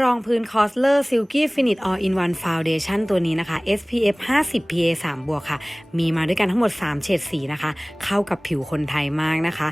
รองพื้นคอสเลอร์ซิลกี้ฟินิชออลอินวันฟาวเดชั่นตัวนี้นะคะ SPF 50 PA 3 บวกค่ะ มีมาด้วยกันทั้งหมด 3 เฉดสีนะคะ เข้ากับผิวคนไทยมากนะคะ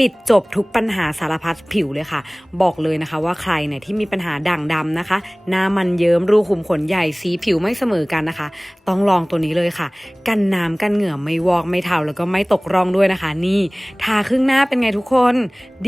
ปิดจบทุกปัญหาสารพัดผิวเลยค่ะ บอกเลยนะคะว่าใครเนี่ยที่มีปัญหาด่างดำนะคะ หน้ามันเยิ้มรูขุมขนใหญ่สีผิวไม่เสมอกันนะคะ ต้องลองตัวนี้เลยค่ะ กันน้ำกันเหงื่อไม่วอกไม่เทาแล้วก็ไม่ตกร่องด้วยนะคะ นี่ทาครึ่งหน้าเป็นไงทุกคน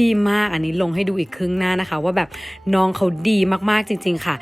ดีมากอันนี้ลงให้ดูอีกครึ่งหน้านะคะ ว่าแบบน้องเขาดีมากๆจริง ๆค่ะ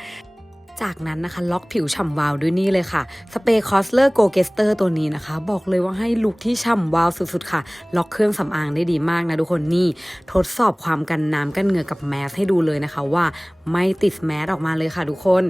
จากนั้นนะคะล็อกผิวฉ่ำวาวด้วยนี่เลยค่ะสเปรย์คอสเลอร์โกเกสเตอร์ตัวนี้นะคะ บอกเลยว่าให้ลุคที่ฉ่ำวาวสุดๆค่ะ ล็อกเครื่องสำอางได้ดีมากนะทุกคนนี่ ทดสอบความกันน้ำกันเหงื่อกับแมสให้ดูเลยนะคะว่าไม่ติดแมสออกมาเลยค่ะทุกคน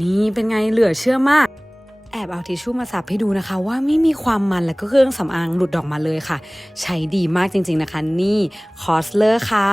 นี่เป็นไงเหลือเชื่อมากแอบเอาทิชชู่มาสับให้ดูนะคะ ว่าไม่มีความมันและก็เครื่องสำอางหลุดออกมาเลยค่ะ ใช้ดีมากจริงๆนะคะ นี่คอสเลอร์ค่ะ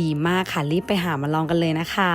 ดีมากค่ะรีบไปหามาลองกันเลยนะคะ